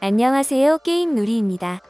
안녕하세요. 게임 누리입니다.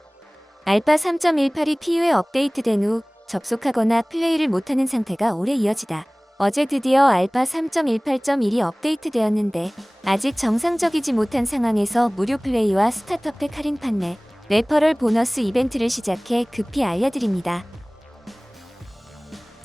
알파 3.18이 PU에 업데이트된 후 접속하거나 플레이를 못하는 상태가 오래 이어지다. 어제 드디어 알파 3.18.1이 업데이트되었는데 아직 정상적이지 못한 상황에서 무료 플레이와 스타터팩 할인 판매, 레퍼럴 보너스 이벤트를 시작해 급히 알려드립니다.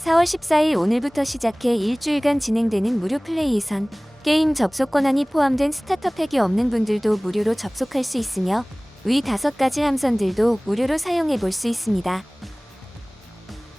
4월 14일 오늘부터 시작해 일주일간 진행되는 무료 플레이선 게임 접속 권한이 포함된 스타터 팩이 없는 분들도 무료로 접속할 수 있으며 위 다섯 가지 함선들도 무료로 사용해 볼 수 있습니다.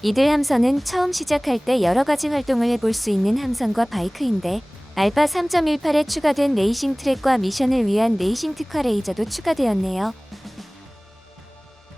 이들 함선은 처음 시작할 때 여러 가지 활동을 해볼 수 있는 함선과 바이크인데 알파 3.18에 추가된 레이싱 트랙과 미션을 위한 레이싱 특화 레이저도 추가되었네요.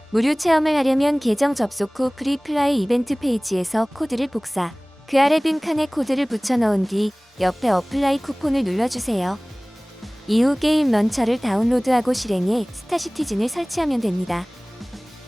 무료 체험을 하려면 계정 접속 후 프리플라이 이벤트 페이지에서 코드를 복사, 그 아래 빈 칸에 코드를 붙여 넣은 뒤 옆에 어플라이 쿠폰을 눌러주세요. 이후 게임 런처를 다운로드하고 실행해 스타시티즌을 설치하면 됩니다.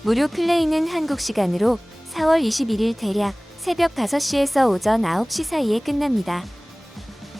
무료 플레이는 한국 시간으로 4월 21일 대략 새벽 5시에서 오전 9시 사이에 끝납니다.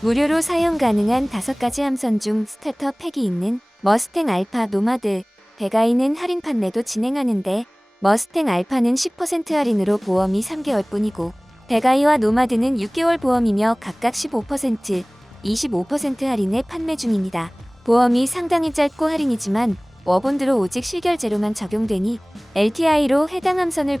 무료로 사용 가능한 5가지 함선 중 스타터 팩이 있는 머스탱 알파 노마드, 베가이는 할인 판매도 진행하는데 머스탱 알파는 10% 할인으로 보험이 3개월뿐이고 베가이와 노마드는 6개월 보험이며 각각 15%, 25% 할인에 판매 중입니다. 보험이 상당히 짧고 할인이지만 워본드로 오직 실결제로만 적용되니 LTI로 해당 함선을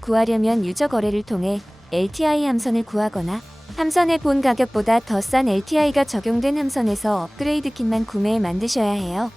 구하려면 유저 거래를 통해 LTI 함선을 구하거나 함선의 본 가격보다 더 싼 LTI가 적용된 함선에서 업그레이드 kit만 구매해 만드셔야 해요.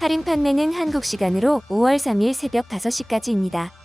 할인 판매는 한국 시간으로 5월 3일 새벽 5시까지입니다.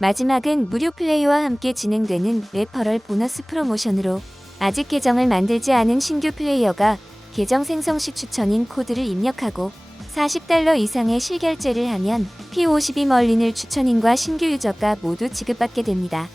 마지막은 무료 플레이와 함께 진행되는 레퍼럴 보너스 프로모션으로 아직 계정을 만들지 않은 신규 플레이어가 계정 생성 시 추천인 코드를 입력하고 40달러 이상의 실결제를 하면 P52 멀린을 추천인과 신규 유저가 모두 지급받게 됩니다.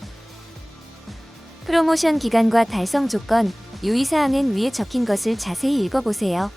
프로모션 기간과 달성 조건, 유의사항은 위에 적힌 것을 자세히 읽어보세요.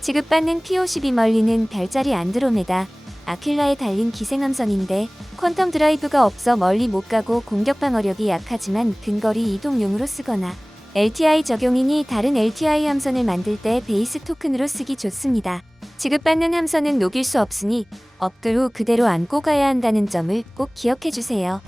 지급받는 P52 멀리는 별자리 안드로메다, 아킬라에 달린 기생함선인데 퀀텀 드라이브가 없어 멀리 못 가고 공격 방어력이 약하지만 근거리 이동용으로 쓰거나 LTI 적용이니 다른 LTI 함선을 만들 때 베이스 토큰으로 쓰기 좋습니다. 지급받는 함선은 녹일 수 없으니 업글 후 그대로 안고 가야 한다는 점을 꼭 기억해 주세요.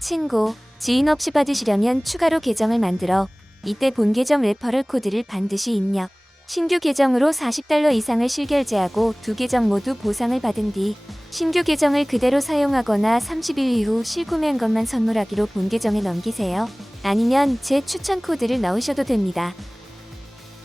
친구, 지인 없이 받으시려면 추가로 계정을 만들어 이때 본 계정 레퍼럴 코드를 반드시 입력. 신규 계정으로 40달러 이상을 실결제하고 두 계정 모두 보상을 받은 뒤 신규 계정을 그대로 사용하거나 30일 이후 실구매한 것만 선물하기로 본 계정에 넘기세요. 아니면 제 추천 코드를 넣으셔도 됩니다.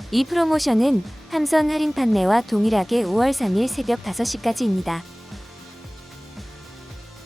이 프로모션은 함선 할인 판매와 동일하게 5월 3일 새벽 5시까지입니다.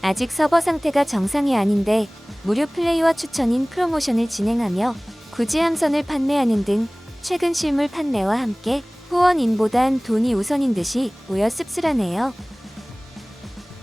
아직 서버 상태가 정상이 아닌데 무료 플레이와 추천인 프로모션을 진행하며 굳이 함선을 판매하는 등 최근 실물 판매와 함께 후원인보단 돈이 우선인 듯이 보여 씁쓸하네요.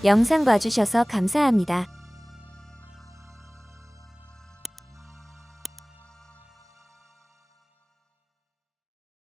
영상 봐주셔서 감사합니다.